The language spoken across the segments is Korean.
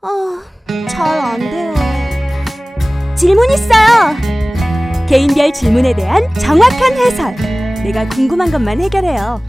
아, 잘 안 돼요. 질문 있어요. 개인별 질문에 대한 정확한 해설. 내가 궁금한 것만 해결해요.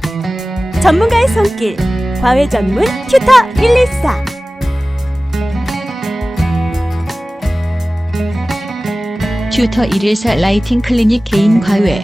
전문가의 손길. 과외 전문 튜터 114. 튜터 114 라이팅 클리닉 개인 과외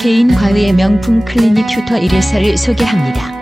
개인 과외의 명품 클리닉 튜터 114를 소개합니다.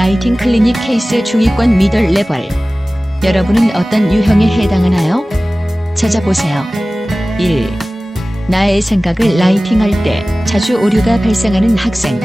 라이팅 클리닉 케이스 중위권 미들 레벨. 여러분은 어떤 유형에 해당하나요? 찾아보세요. 1. 나의 생각을 라이팅할 때 자주 오류가 발생하는 학생.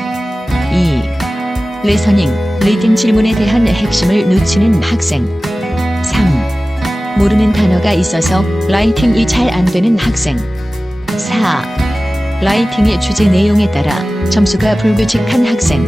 2. 레서닝, 리딩 질문에 대한 핵심을 놓치는 학생. 3. 모르는 단어가 있어서 라이팅이 잘 안 되는 학생. 4. 라이팅의 주제 내용에 따라 점수가 불규칙한 학생.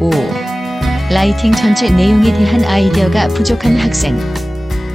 5. 라이팅 전체 내용에 대한 아이디어가 부족한 학생.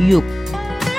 6.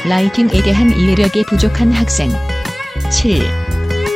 라이팅에 대한 이해력이 부족한 학생. 7.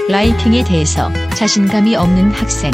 라이팅에 대해서 자신감이 없는 학생.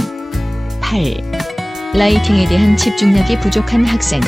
8. 라이팅에 대한 집중력이 부족한 학생.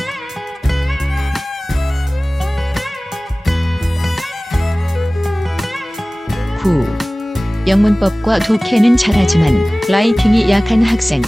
9. 영문법과 독해는 잘하지만 라이팅이 약한 학생.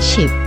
10.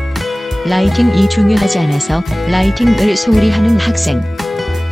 라이팅이 중요하지 않아서 라이팅을 소홀히 하는 학생.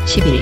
11.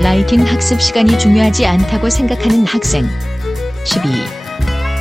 라이팅 학습 시간이 중요하지 않다고 생각하는 학생. 12.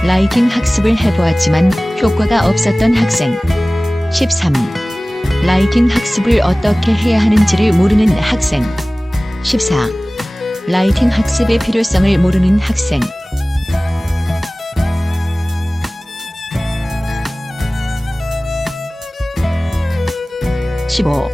라이팅 학습을 해보았지만 효과가 없었던 학생. 13. 라이팅 학습을 어떻게 해야 하는지를 모르는 학생. 14. 라이팅 학습의 필요성을 모르는 학생. 15.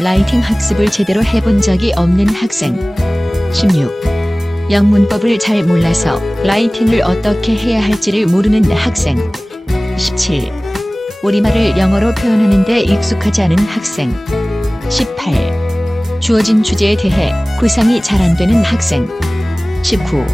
라이팅 학습을 제대로 해본 적이 없는 학생. 16. 영문법을 잘 몰라서 라이팅을 어떻게 해야 할지를 모르는 학생. 17. 우리말을 영어로 표현하는데 익숙하지 않은 학생. 18. 주어진 주제에 대해 구상이 잘 안 되는 학생. 19.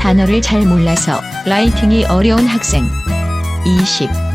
단어를 잘 몰라서 라이팅이 어려운 학생. 20.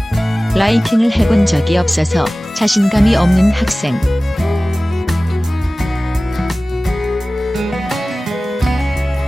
라이팅을 해본 적이 없어서 자신감이 없는 학생.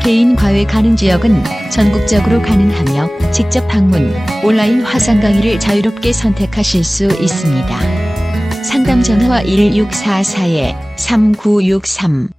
개인 과외 가능 지역은 전국적으로 가능하며 직접 방문, 온라인 화상 강의를 자유롭게 선택하실 수 있습니다. 상담 전화와 1644-3963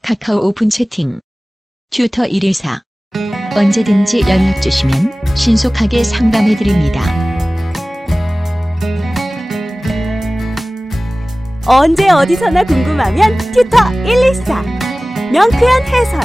카카오 오픈 채팅 튜터 114 언제든지 연락 주시면 신속하게 상담해 드립니다. 언제 어디서나 궁금하면 튜터 114. 명쾌한 해설.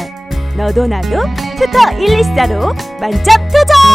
너도 나도 튜터 114로 만점 도전!